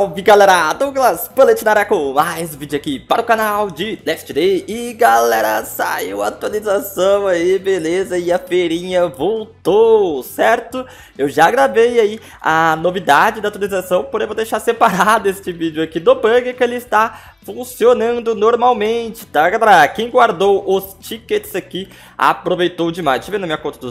Salve galera, Douglas Paletinara com mais um vídeo aqui para o canal de Last Day E galera, saiu a atualização aí, beleza? E a feirinha voltou, certo? Eu já gravei aí a novidade da atualização, porém vou deixar separado este vídeo aqui do bug que ele está funcionando normalmente, tá galera? Quem guardou os tickets aqui aproveitou demais Deixa eu ver na minha conta do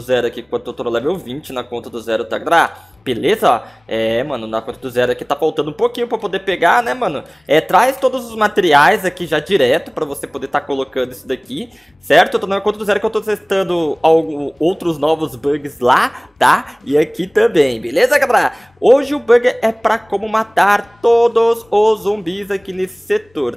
zero aqui, quanto eu tô no level 20 na conta do zero, tá galera? Beleza? É, mano, na conta do zero aqui tá faltando um pouquinho pra poder pegar, né, mano? É, traz todos os materiais aqui já direto pra você poder tá colocando isso daqui, certo? Eu tô na conta do zero que eu tô testando algum, outros novos bugs lá, tá? E aqui também, beleza, galera? Hoje o bug é pra como matar todos os zumbis aqui nesse setor,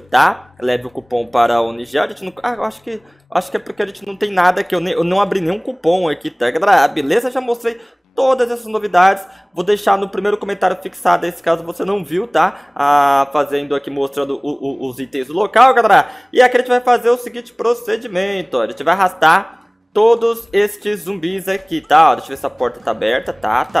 tá? Leve o cupom para o Nigel, a gente não... Ah, eu acho que... Acho que é porque a gente não tem nada aqui, eu, nem, eu não abri nenhum cupom aqui, tá, galera? Beleza? Já mostrei todas essas novidades. Vou deixar no primeiro comentário fixado esse caso você não viu, tá? Ah, fazendo aqui, mostrando o, o, os itens do local, galera. E aqui a gente vai fazer o seguinte procedimento, ó. A gente vai arrastar todos estes zumbis aqui, tá? Ó, deixa eu ver se a porta tá aberta, tá? Tá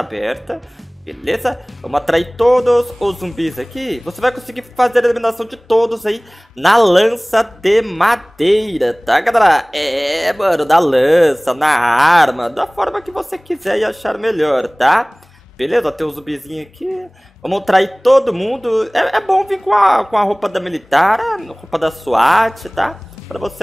aberta. Beleza? Vamos atrair todos os zumbis aqui. Você vai conseguir fazer a eliminação de todos aí na lança de madeira, tá, galera? É, mano, na lança, na arma, da forma que você quiser e achar melhor, tá? Beleza? Tem um zumbizinho aqui. Vamos atrair todo mundo. É, é, bom vir com a, com a roupa da militar, roupa da SWAT, tá? Pra você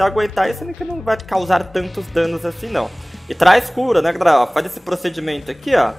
aguentar isso, que não vai causar tantos danos assim, não. E traz cura, né, galera? Ó, faz esse procedimento aqui, ó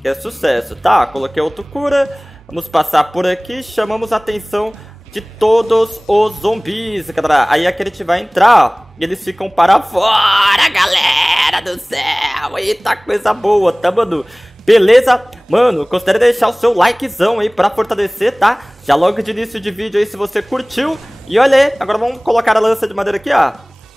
que é sucesso. Tá, coloquei outro cura. Vamos passar por aqui. Chamamos a atenção de todos os zumbis, galera. Aí a gente vai entrar, E eles ficam para fora, galera do céu. Eita, coisa boa, tá, mano? Beleza? Mano, considere deixar o seu likezão aí pra fortalecer, tá? Já logo de início de vídeo aí se você curtiu. E olha aí, agora vamos colocar a lança de madeira aqui, ó.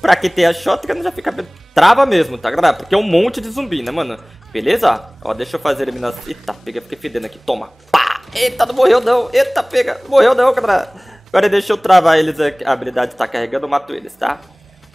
Pra que ter a shotgun já fica... Trava mesmo, tá, galera? Porque é um monte de zumbi, né, mano? Beleza? Ó, deixa eu fazer a eliminação. Eita, pega, fiquei fedendo aqui. Toma. Pá! Eita, não morreu não. Eita, pega. Não morreu não, cara. Agora deixa eu travar eles aqui. A habilidade tá carregando, eu mato eles, tá?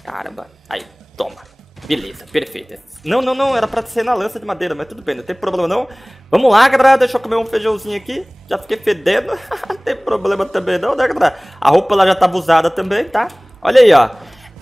Caramba. Aí, toma. Beleza, perfeito. Não, não, não, era pra ser na lança de madeira, mas tudo bem, não tem problema não. Vamos lá, galera, deixa eu comer um feijãozinho aqui. Já fiquei fedendo, não tem problema também não, né, galera? A roupa lá já tava usada também, tá? Olha aí, ó.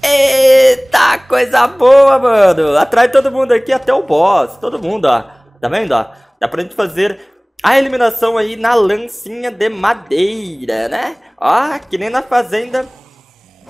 Eita, coisa boa, mano. Atrai todo mundo aqui, até o boss. Todo mundo, ó. Tá vendo, ó? Dá pra gente fazer a eliminação aí na lancinha de madeira, né? Ó, que nem na fazenda.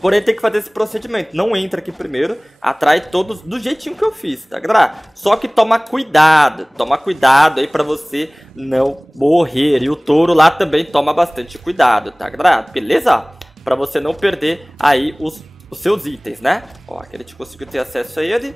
Porém, tem que fazer esse procedimento. Não entra aqui primeiro. Atrai todos do jeitinho que eu fiz, tá, galera? Só que toma cuidado. Toma cuidado aí pra você não morrer. E o touro lá também toma bastante cuidado, tá, galera? Beleza? Pra você não perder aí os os seus itens, né? Ó, aquele a gente conseguiu ter acesso a ele.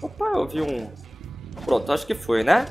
Opa, eu vi um... Pronto, acho que foi, né?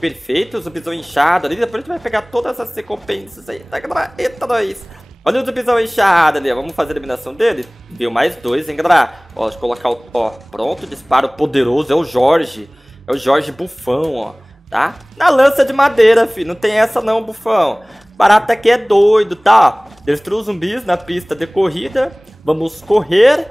Perfeito, zumbizão inchado ali. Depois a gente vai pegar todas as recompensas aí. Tá? Eita, nós! Olha o zumbizão inchado ali, Vamos fazer a eliminação dele? Deu mais dois, hein, galera? Ó, deixa eu colocar o... Ó, pronto, disparo poderoso. É o Jorge. É o Jorge Bufão, ó. Tá? Na lança de madeira, filho. Não tem essa não, Bufão. Barata aqui é doido, tá? Destrua os zumbis na pista de corrida. Vamos correr,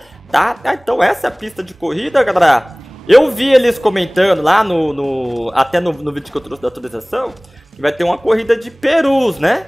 tá? Ah, então essa é a pista de corrida, galera. Eu vi eles comentando lá no... no até no, no vídeo que eu trouxe da atualização, que vai ter uma corrida de perus, né?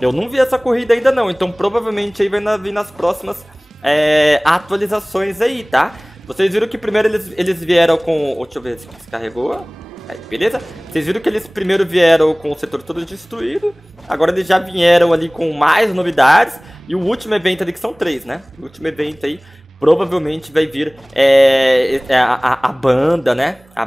Eu não vi essa corrida ainda não, então provavelmente aí vai na, vir nas próximas é, atualizações aí, tá? Vocês viram que primeiro eles, eles vieram com... Deixa eu ver se carregou. Aí, beleza? Vocês viram que eles primeiro vieram com o setor todo destruído. Agora eles já vieram ali com mais novidades. E o último evento ali, que são três, né? O último evento aí, provavelmente vai vir é, é, a, a, banda, né? A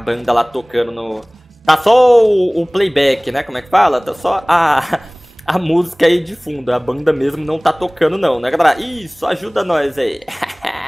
banda lá tocando no... Tá só o, o, playback, né? Como é que fala? Tá só a, a música aí de fundo. A banda mesmo não tá tocando não, né, galera? Isso, ajuda nós aí.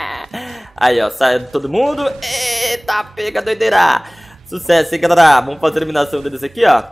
aí, ó, sai todo mundo. Eita, pega doideira. Sucesso, hein, galera? Vamos fazer a eliminação deles aqui, ó.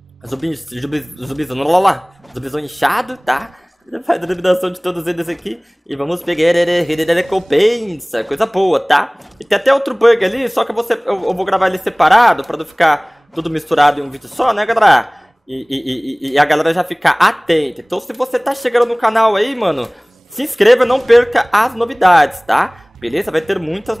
Zumbis, zumbis, zumbis, lá, lá. Zumbizão inchado, tá? Faz a eliminação de todos eles aqui. E vamos pegar a recompensa. Coisa boa, tá? E tem até outro bug ali, só que eu vou, eu, eu vou gravar ele separado pra não ficar tudo misturado em um vídeo só, né, galera? E, e, e, e, a galera já ficar atenta. Então, se você tá chegando no canal aí, mano, se inscreva, não perca as novidades, tá? Beleza? Vai ter muitas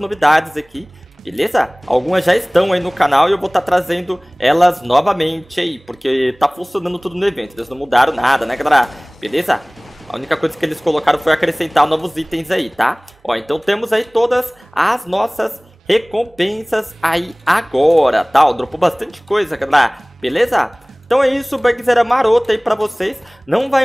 novidades aqui beleza? Algumas já estão aí no canal e eu vou estar tá trazendo elas novamente aí, porque tá funcionando tudo no evento, eles não mudaram nada, né, galera? Beleza? A única coisa que eles colocaram foi acrescentar novos itens aí, tá? Ó, então temos aí todas as nossas recompensas aí agora, tá? Ó, dropou bastante coisa, galera, beleza? Então é isso, Bugzera marota aí pra vocês. Não vai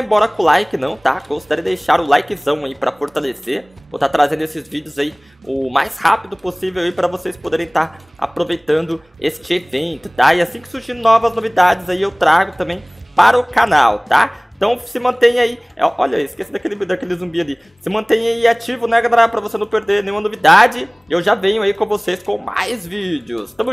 embora com o like não, tá? Considere deixar o likezão aí pra fortalecer. Vou estar tá trazendo esses vídeos aí o mais rápido possível aí pra vocês poderem estar tá aproveitando este evento, tá? E assim que surgir novas novidades aí eu trago também para o canal, tá? Então se mantenha aí, é, olha, esqueci daquele, daquele zumbi ali. Se mantenha aí ativo, né, galera, pra você não perder nenhuma novidade. Eu já venho aí com vocês com mais vídeos. Tamo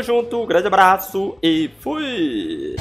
junto, grande abraço e fui!